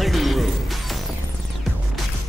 Training room.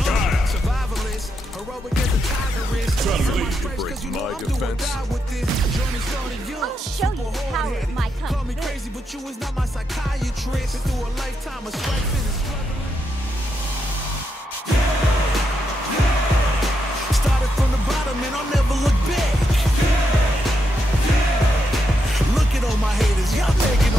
Uh, survivalist, heroic as a tiger is. Chun-Li break you know my I'm doing defense. die with this. Journey started young. I'll show you the power of my kung Call me crazy, but you is not my psychiatrist. Been through a lifetime of strife and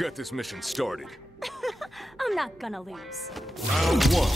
get this mission started. I'm not gonna lose. Round one.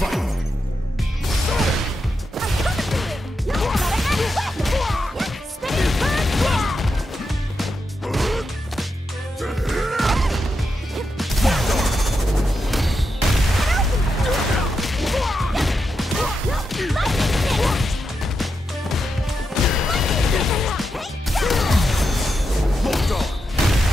Fight!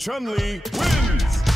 Chun-Li wins!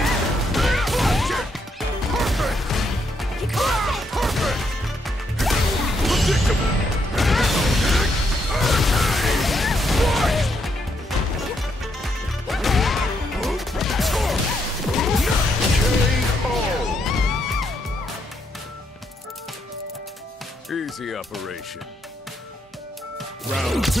Round two.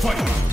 Fight!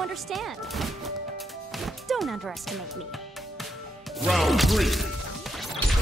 understand. Don't underestimate me. Round three.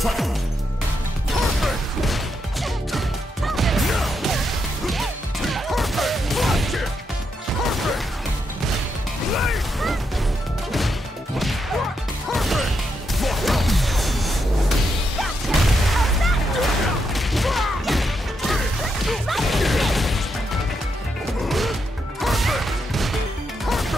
Fight. Perfect! Perfect! Perfect! Perfect! Life!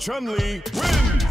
Chun-Li wins!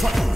자.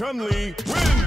Chun Li win.